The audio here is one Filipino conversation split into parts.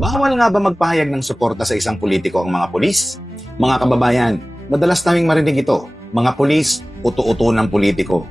Bawal nga ba magpahayag ng suporta sa isang politiko ang mga pulis? Mga kababayan, madalas naming marinig ito. Mga pulis, uto-uto ng politiko.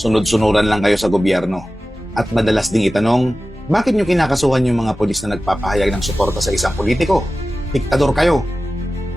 Sunod-sunuran lang kayo sa gobyerno. At madalas ding itanong, bakit nyo kinakasuhan yung mga pulis na nagpapahayag ng suporta sa isang politiko? Diktador kayo.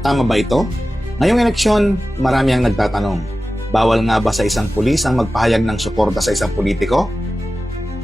Tama ba ito? Ngayong eleksyon, marami ang nagtatanong, bawal nga ba sa isang pulis ang magpahayag ng suporta sa isang politiko?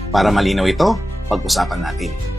Para malinaw ito, pag-usapan natin.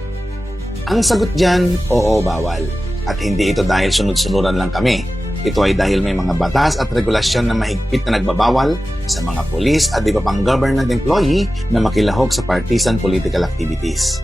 Ang sagot dyan, oo, bawal. At hindi ito dahil sunod-sunuran lang kami. Ito ay dahil may mga batas at regulasyon na mahigpit na nagbabawal sa mga pulis at iba pang government employee na makilahok sa partisan political activities.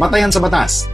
Batayan sa batas.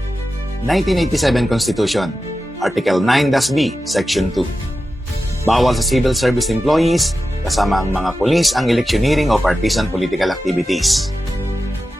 1987 Constitution, Article 9-B, Section 2. Bawal sa civil service employees, kasama ang mga pulis, ang electioneering o partisan political activities.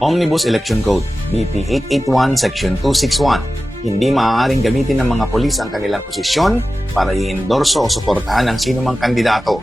Omnibus Election Code, BP 881, Section 261. Hindi maaaring gamitin ng mga pulis ang kanilang posisyon para i-endorso o suportahan ang sinumang kandidato.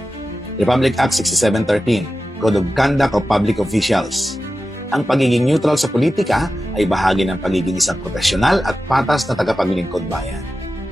Republic Act 6713, Code of Conduct of Public Officials. Ang pagiging neutral sa politika ay bahagi ng pagiging isang profesional at patas na tagapaglingkod bayan.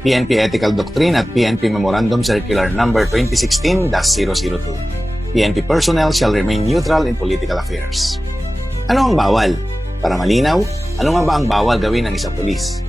PNP Ethical Doctrine at PNP Memorandum Circular No. 2016-002. PNP personnel shall remain neutral in political affairs. Ano ang bawal? Para malinaw, ano nga ba ang bawal gawin ng isang pulis?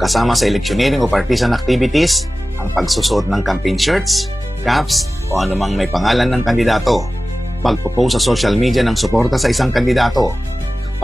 Kasama sa electioneering o partisan activities, ang pagsusuot ng campaign shirts, caps, o anumang may pangalan ng kandidato, pagpo-post sa social media ng suporta sa isang kandidato,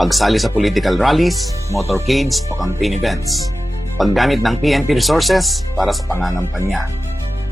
pagsali sa political rallies, motorcades o campaign events, paggamit ng PNP resources para sa pangangampanya.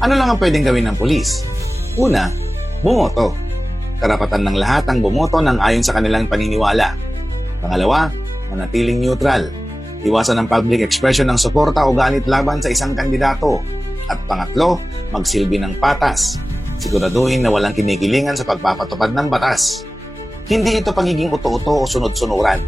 Ano lang ang pwedeng gawin ng pulis? Una, bumoto. Karapatan ng lahat ang bumoto ng ayon sa kanilang paniniwala. Pangalawa, manatiling neutral. Iwasan ang public expression ng suporta o galit laban sa isang kandidato. At pangatlo, magsilbi ng patas. Siguraduhin na walang kinikilingan sa pagpapatupad ng batas. Hindi ito pagiging uto-uto o sunod-sunuran.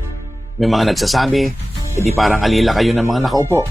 May mga nagsasabi, edi parang alila kayo ng mga nakaupo.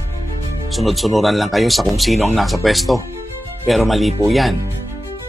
Sunod-sunuran lang kayo sa kung sino ang nasa pwesto. Pero mali po yan.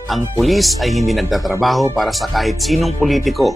Ang pulis ay hindi nagtatrabaho para sa kahit sinong politiko.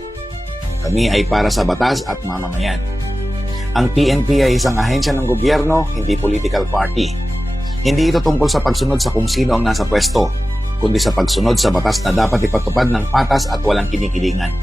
Kami ay para sa batas at mamamayan. Ang PNP ay isang ahensya ng gobyerno, hindi political party. Hindi ito tungkol sa pagsunod sa kung sino ang nasa pwesto, kundi sa pagsunod sa batas na dapat ipatupad ng patas at walang kinikilingan.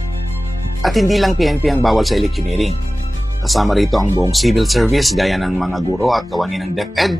At hindi lang PNP ang bawal sa electioneering. Kasama rito ang buong civil service gaya ng mga guro at kawani ng DepEd,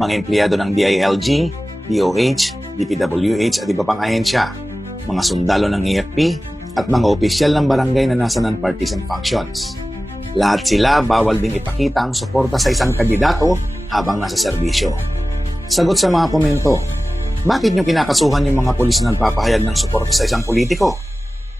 mga empleyado ng DILG, DOH, DPWH at iba pang ahensya, mga sundalo ng AFP, at mga opisyal ng barangay na nasa non-partisan functions. Lahat sila bawal ding ipakita ang suporta sa isang kandidato habang nasa serbisyo. Sagot sa mga komento, bakit nyo kinakasuhan yung mga pulis na nagpapahayag ng suporta sa isang politiko?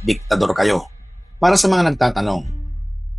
Diktador kayo. Para sa mga nagtatanong,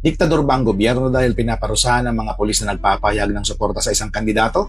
diktador ba ang gobyerno dahil pinaparusahan ng mga pulis na nagpapahayag ng suporta sa isang kandidato?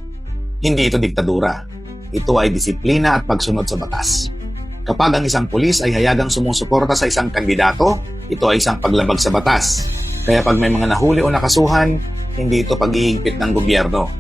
Hindi ito diktadura. Ito ay disiplina at pagsunod sa batas. Kapag ang isang pulis ay hayagang sumusuporta sa isang kandidato, ito ay isang paglabag sa batas. Kaya pag may mga nahuli o nakasuhan, hindi ito pag-iingpit ng gobyerno.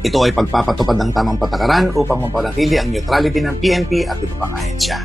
Ito ay pagpapatupad ng tamang patakaran upang mapanatili ang neutrality ng PNP at iba pang ahensya.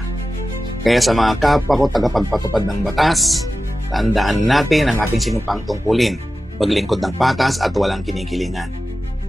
Kaya sa mga kapwa ko tagapagpatupad ng batas, tandaan natin ang ating sinumpang tungkulin, paglingkod ng patas at walang kinikilingan.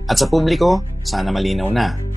At sa publiko, sana malinaw na.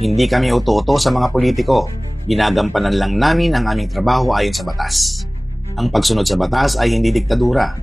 Hindi kami uto sa mga politiko. Ginagampanan lang namin ang aming trabaho ayon sa batas. Ang pagsunod sa batas ay hindi diktadura.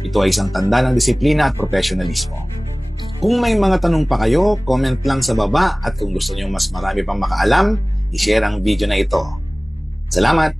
Ito ay isang tanda ng disiplina at profesionalismo. Kung may mga tanong pa kayo, comment lang sa baba at kung gusto niyo mas marami pang makaalam, i-share ang video na ito. Salamat!